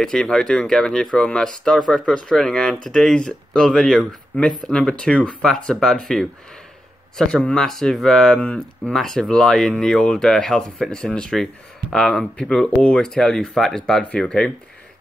Hey team, how you doing? Gavin here from uh, Start Fresh Personal Training and today's little video, myth number two, fats are bad for you. Such a massive, um, massive lie in the old uh, health and fitness industry um, and people will always tell you fat is bad for you, okay?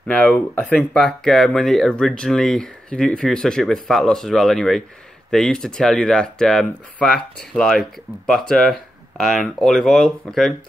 Now, I think back um, when they originally, if you, if you, associate with fat loss as well anyway, they used to tell you that um, fat like butter and olive oil, okay,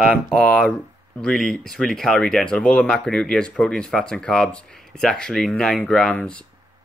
um, are really it's really calorie dense. Out of all the macronutrients, proteins, fats, and carbs, it's actually nine grams,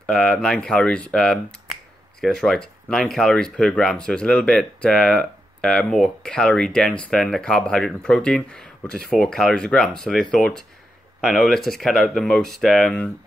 uh, nine calories. Um, let's get this right. Nine calories per gram. So it's a little bit uh, uh, more calorie dense than a carbohydrate and protein, which is four calories a gram. So they thought, I know, let's just cut out the most um,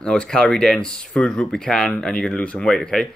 the most calorie dense food group we can, and you're going to lose some weight. Okay.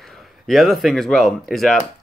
The other thing as well is that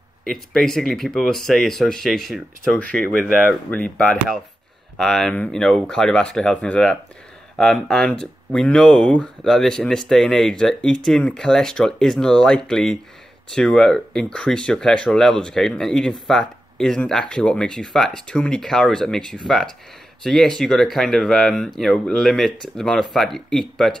it's basically people will say association associated with uh, really bad health, and you know cardiovascular health things like that. Um, and we know that this in this day and age that eating cholesterol isn't likely to uh, increase your cholesterol levels. Okay, and eating fat isn't actually what makes you fat. It's too many calories that makes you fat. So yes, you've got to kind of um, you know limit the amount of fat you eat, but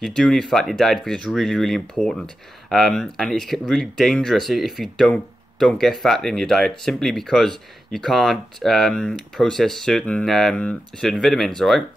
you do need fat in your diet because it's really really important. Um, and it's really dangerous if you don't don't get fat in your diet simply because you can't um, process certain um, certain vitamins. All right.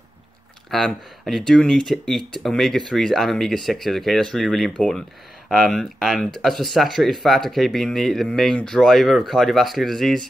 Um, and you do need to eat omega 3s and omega 6s, okay? That's really, really important. Um, and as for saturated fat, okay, being the, the main driver of cardiovascular disease,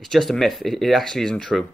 it's just a myth. It, it actually isn't true.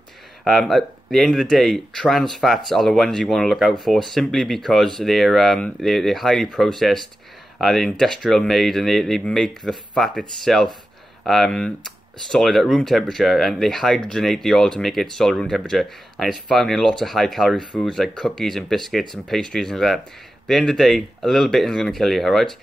Um, at the end of the day, trans fats are the ones you want to look out for simply because they're, um, they're, they're, highly processed, uh, they're industrial made, and they, they make the fat itself um, solid at room temperature and they hydrogenate the oil to make it solid room temperature and it's found in lots of high calorie foods like cookies and biscuits and pastries and that. At the end of the day, a little bit isn't going to kill you, all right?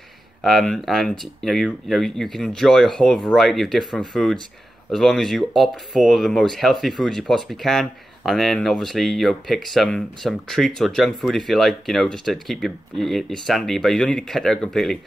Um, and you know you you know you can enjoy a whole variety of different foods as long as you opt for the most healthy foods you possibly can and then obviously you know pick some some treats or junk food if you like you know just to keep your, your, your sanity but you don't need to cut out completely.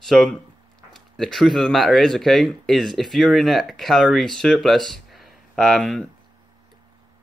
So the truth of the matter is, okay, is if you're in a calorie surplus, um,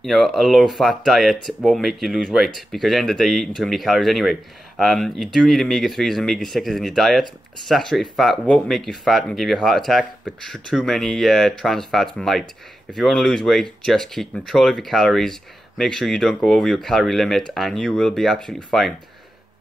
you know, a low fat diet won't make you lose weight because end of the day, you're eating too many calories anyway. Um, you do need omega 3s and omega 6s in your diet. Saturated fat won't make you fat and give you a heart attack, but too many uh, trans fats might. If you want to lose weight, just keep control of your calories. Make sure you don't go over your calorie limit, and you will be absolutely fine.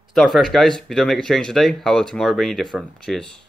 Start fresh, guys. If you don't make a change today, how will tomorrow bring you different? Cheers.